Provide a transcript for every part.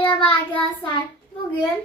merhaba arkadaşlar. Bugün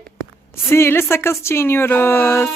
Sihirli sakız çiğniyoruz.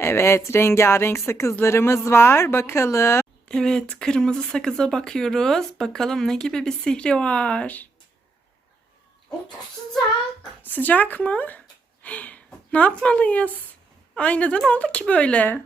Evet. Evet, rengarenk sakızlarımız var. Bakalım. Evet, kırmızı sakıza bakıyoruz. Bakalım ne gibi bir sihri var. çok sıcak. Sıcak mı? Ne yapmalıyız? Ay neden oldu ki böyle?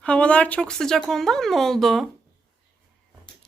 Havalar çok sıcak ondan mı oldu?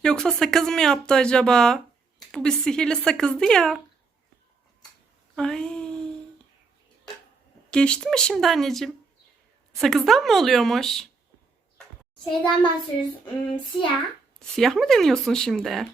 Yoksa sakız mı yaptı acaba? Bu bir sihirli sakızdı ya. Ay. Geçti mi şimdi anneciğim? Sakızdan mı oluyormuş? Şeyden bahsediyoruz. hmm, siyah. Siyah mı deniyorsun şimdi?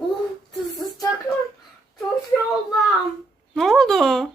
Oh, sıcak. Çok şey oldum. Ne oldu?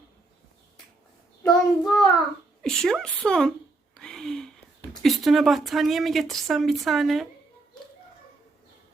Dondum. Üşüyor musun? Üstüne battaniye mi getirsem bir tane?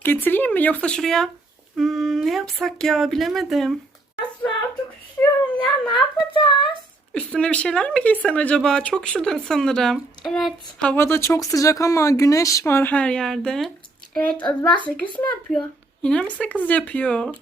Getireyim mi yoksa şuraya Hmm, ne yapsak ya bilemedim. Asla çok üşüyorum ya. Ne yapacağız? Üstüne bir şeyler mi giysen acaba? Çok üşüdün sanırım. Evet. Havada çok sıcak ama güneş var her yerde. Evet. Acaba sakız mı yapıyor? Yine mi sakız yapıyor?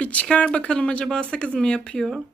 Bir çıkar bakalım acaba sakız mı yapıyor?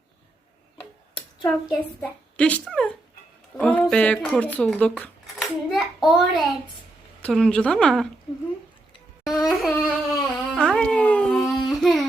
Çok geçti. Geçti mi? Oo, Oh be süper. kurtulduk. Şimdi orange. Turuncu da mı? Ay.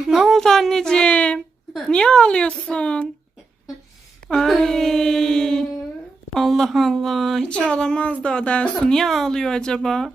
Ne oldu anneciğim? Niye ağlıyorsun? Ay. Allah Allah. Hiç ağlamazdı Adelsu. Niye ağlıyor acaba?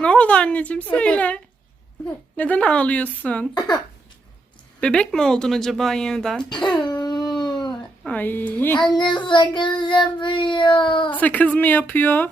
Ne oldu anneciğim söyle. Neden ağlıyorsun? Bebek mi oldun acaba yeniden? Ay. Anne sakız yapıyor. Sakız mı yapıyor?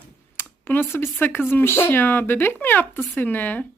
Bu nasıl bir sakızmış ya? Bebek mi yaptı seni?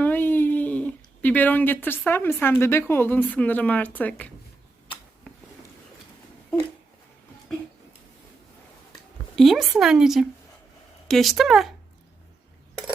Ay. Biberon getirsem mi? Sen bebek oldun sanırım artık. İyi misin anneciğim? Geçti mi?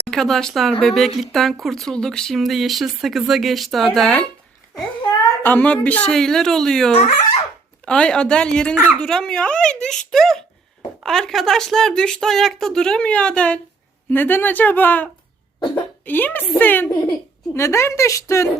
Arkadaşlar bebeklikten kurtulduk. Şimdi yeşil sakıza geçti Adel. Ama bir şeyler oluyor. Ay Adel yerinde duramıyor. Ay düştü. Arkadaşlar düştü ayakta duramıyor Adel. Neden acaba? İyi misin? Neden düştün?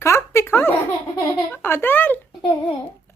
Kalk bir kalk. Adel.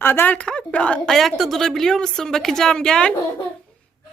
Adel kalk bir. Ayakta durabiliyor musun? Bakacağım gel.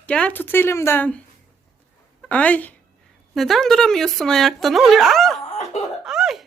Gel tut elimden. Ay. Neden duramıyorsun ayakta? Ne oluyor? Aa! Ay.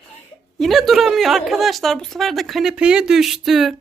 Yine duramıyor arkadaşlar. Bu sefer de kanepeye düştü.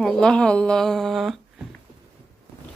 Allah Allah.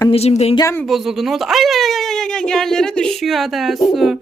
Anneciğim dengen mi bozuldu? Ne oldu? Ay ay ay ay ay yerlere düşüyor Adelsu.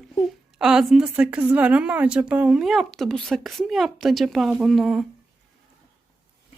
Ağzında sakız var ama acaba o mu yaptı? Bu sakız mı yaptı acaba bunu?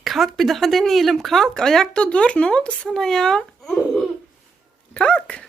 Kalk bir daha deneyelim. Kalk ayakta dur. Ne oldu sana ya? Kalk.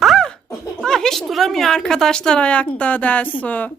Ah! Ah hiç duramıyor arkadaşlar ayakta Adelsu.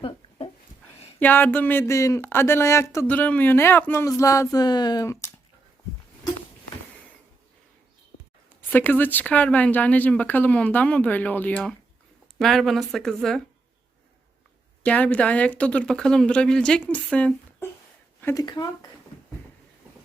Yardım edin. Adel ayakta duramıyor. Ne yapmamız lazım? Sakızı çıkar bence anneciğim. Bakalım ondan mı böyle oluyor? Ver bana sakızı. Gel bir de ayakta dur bakalım durabilecek misin? Hadi kalk.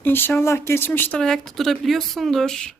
İnşallah geçmiştir ayakta durabiliyorsundur.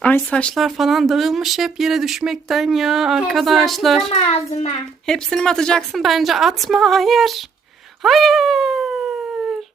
Ay saçlar falan dağılmış hep yere düşmekten ya arkadaşlar. Hepsi atacağım ağzıma. Hepsini mi atacaksın? Bence atma. Hayır. Hayır.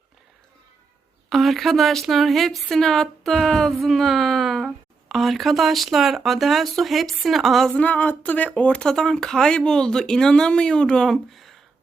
Arkadaşlar hepsini attı ağzına. Arkadaşlar Adelsu hepsini ağzına attı ve ortadan kayboldu. İnanamıyorum.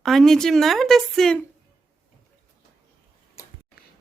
Anneciğim neredesin?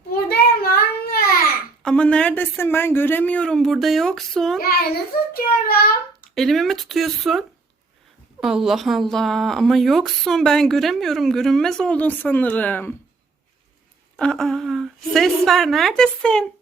Buradayım anne. Ama neredesin? Ben göremiyorum. Burada yoksun. Nasıl tutuyorum? Elimi mi tutuyorsun? Allah Allah. Ama yoksun. Ben göremiyorum. Görünmez oldun sanırım. Aa, ses ver. Neredesin?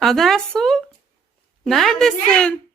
Adelsu? Neredesin?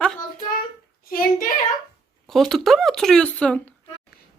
Koltuğum şimdi yok. Koltukta mı oturuyorsun?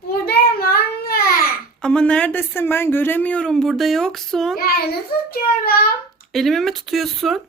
Buradayım anne. Ama neredesin? Ben göremiyorum. Burada yoksun. Nasıl tutuyorum? Elimi mi tutuyorsun?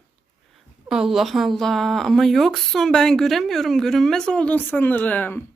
Allah Allah. Ama yoksun. Ben göremiyorum. Görünmez oldun sanırım.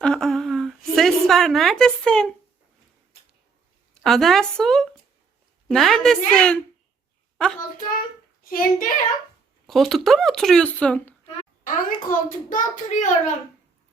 Aa, ses ver. Neredesin? Adelsu? Neredesin? Koltuğum şimdi yok. Koltukta mı oturuyorsun? Anne koltukta oturuyorum.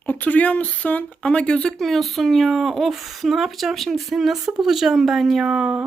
Oturuyor musun? Ama gözükmüyorsun ya. Of ne yapacağım şimdi seni nasıl bulacağım ben ya?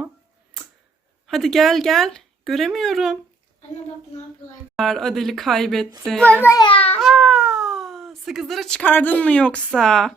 Hadi gel gel. Göremiyorum. Anne bak ne yapıyorlar. Adeli kaybetti. Baba ya. Aa, sakızları çıkardın mı yoksa?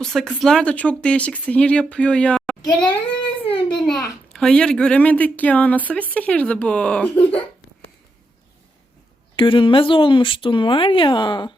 Bu sakızlar da çok değişik sihir yapıyor ya. Göremediniz mi beni? Hayır göremedik ya. Nasıl bir sihirdi bu? Görünmez olmuştun var ya.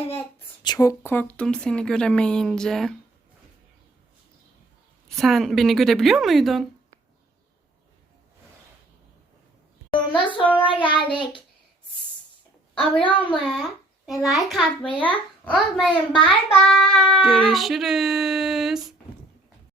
Evet. Çok korktum seni göremeyince. Sen beni görebiliyor muydun? Ondan sonra geldik. Abone olmaya ve like atmayı unutmayın. Bay bay. Görüşürüz.